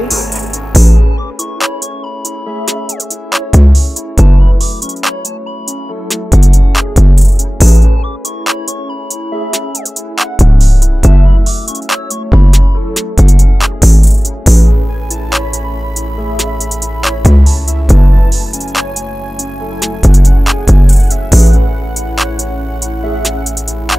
Ooh.